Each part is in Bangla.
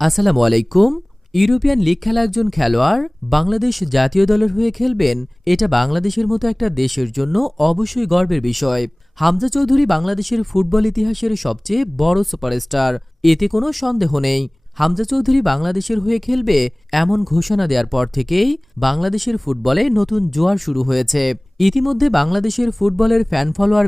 আসসালামু আলাইকুম। ইউরোপিয়ান লিগ খেলা একজন খেলোয়াড় বাংলাদেশ জাতীয় দলের হয়ে খেলবেন। এটা বাংলাদেশের মতো একটা দেশের জন্য অবশ্যই গর্বের বিষয়। হামজা চৌধুরী বাংলাদেশের ফুটবল ইতিহাসের সবচেয়ে বড় সুপারস্টার। এতে কোনো সন্দেহ নেই। হামজা চৌধুরী বাংলাদেশের হয়ে খেলবে এমন ঘোষণা দেওয়ার পর থেকেই বাংলাদেশের ফুটবলে নতুন জোয়ার শুরু হয়েছে। ইতিমধ্যে বাংলাদেশের ফুটবলের ফ্যান ফলোয়ার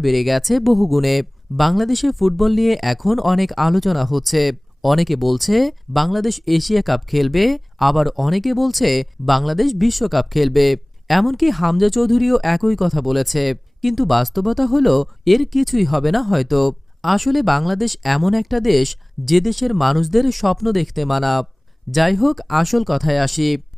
বেড়ে গেছে বহুগুণে। বাংলাদেশে ফুটবল নিয়ে এখন অনেক আলোচনা হচ্ছে। অনেকে বলছে বাংলাদেশ এশিয়া কাপ খেলবে, আবার অনেকে বলছে বাংলাদেশ বিশ্বকাপ খেলবে। এমনকি হামজা চৌধুরীও একই কথা বলেছে। কিন্তু বাস্তবতা হলো, এর কিছুই হবে না হয়তো। আসলে বাংলাদেশ এমন একটা দেশ যে দেশের মানুষদের স্বপ্ন দেখতে মানা। যাই হোক, আসল কথায় আসি।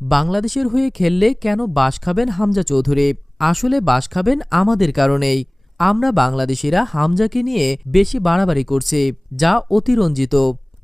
বাংলাদেশের হয়ে খেললে কেন বাস খাবেন হামজা চৌধুরী? আসলে বাস খাবেন আমাদের কারণেই। আমরা বাংলাদেশিরা হামজাকে নিয়ে বেশি বাড়াবাড়ি করছি, যা অতিরঞ্জিত।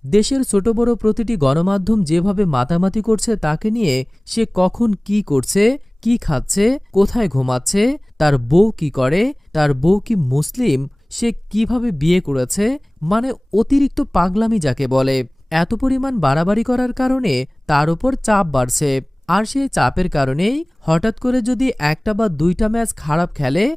দেশের ছোট বড় প্রতিটি গণমাধ্যম যেভাবে মাতামাতি করছে তাকে নিয়ে সে কখন কি করছে, কি খাচ্ছে, কোথায় ঘুমাচ্ছে, তার বউ কি করে, তার বউ কি মুসলিম, সে কীভাবে বিয়ে করেছে মানে অতিরিক্ত পাগলামি যাকে বলে। এত পরিমাণ বাড়াবাড়ি করার কারণে তার উপর চাপ বাড়ছে। আর সেই চাপের কারণেই হঠাৎ করে যদি একটা বা দুইটা ম্যাচ খারাপ খেলে,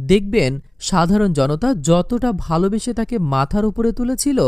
দেখবেন সাধারণ জনতা যতটা ভালোবেসে তাকে মাথার উপরে তুলেছিল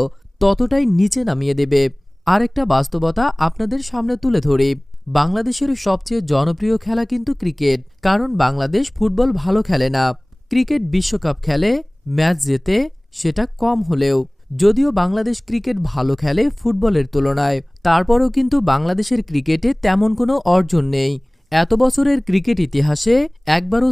ততটাই নিচে নামিয়ে দেবে। আরেকটা বাস্তবতা আপনাদের সামনে তুলে ধরি। বাংলাদেশের সবচেয়ে জনপ্রিয় খেলা কিন্তু ক্রিকেট, কারণ বাংলাদেশ ফুটবল ভালো খেলে না। ক্রিকেট বিশ্বকাপ খেলে, ম্যাচ জেতে সেটা কম হলেও। যদিও বাংলাদেশ ক্রিকেট ভালো খেলে ফুটবলের তুলনায়, তারপরও কিন্তু বাংলাদেশের ক্রিকেটে তেমন কোনো অর্জন নেই। এত বছরের ক্রিকেট ইতিহাসে একবারও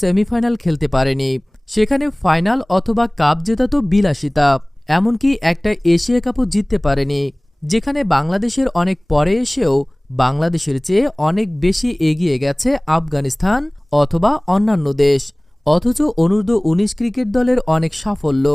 সেমিফাইনাল খেলতে পারেনি। সেখানে ফাইনাল অথবা কাপ জেতা তো বিলাসিতা। এমনকি একটা এশিয়া কাপও জিততে পারেনি, যেখানে বাংলাদেশের অনেক পরে এসেও বাংলাদেশের চেয়ে অনেক বেশি এগিয়ে গেছে আফগানিস্তান অথবা অন্যান্য দেশ। অথচ অনূর্ধ্ব উনিশ ক্রিকেট দলের অনেক সাফল্য।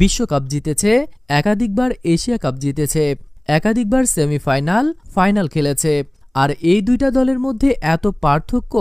বিশ্বকাপ জিতেছে, একাধিকবার এশিয়া কাপ জিতেছে, একাধিকবার সেমিফাইনাল, ফাইনাল খেলেছে। আর এই দুইটা দলের মধ্যে এত পার্থক্য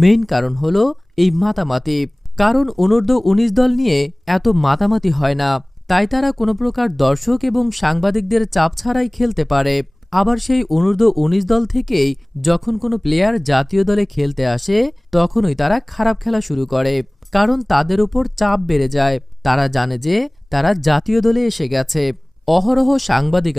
মেইন কারণ হলো এই মাতামাতি। কারণ অনূর্ধ্ব উনিশ দল নিয়ে এত মাতামাতি হয় না। তাই তারা কোনো প্রকার দর্শক এবং সাংবাদিকদের চাপ ছাড়াই খেলতে পারে। আবার সেই অনূর্ধ্ব উনিশ দল থেকেই যখন কোনো প্লেয়ার জাতীয় দলে খেলতে আসে, তখনই তারা খারাপ খেলা শুরু করে, কারণ তাদের উপর চাপ বেড়ে যায়। তারা জানে যে তারা জাতীয় দলে এসে গেছে। অহরহ সাংবাদিক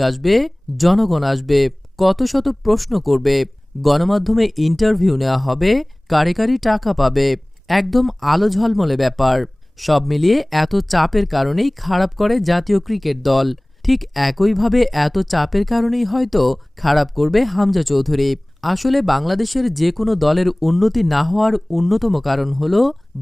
আসবে, জনগণ আসবে, কত শত প্রশ্ন করবে, গণমাধ্যমে ইন্টারভিউ নেওয়া হবে, কারে কারি টাকা পাবে, একদম আলো ঝলমলে ব্যাপার। সব মিলিয়ে এত চাপের কারণেই খারাপ করে জাতীয় ক্রিকেট দল। ঠিক একইভাবে এত চাপের কারণেই হয়তো খারাপ করবে হামজা চৌধুরী। আসলে বাংলাদেশের যে কোনো দলের উন্নতি না হওয়ার অন্যতম কারণ হল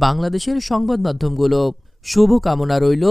বাংলাদেশের সংবাদ মাধ্যমগুলো। শুভ কামনা রইল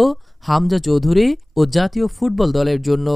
হামজা চৌধুরী ও জাতীয় ফুটবল দলের জন্য।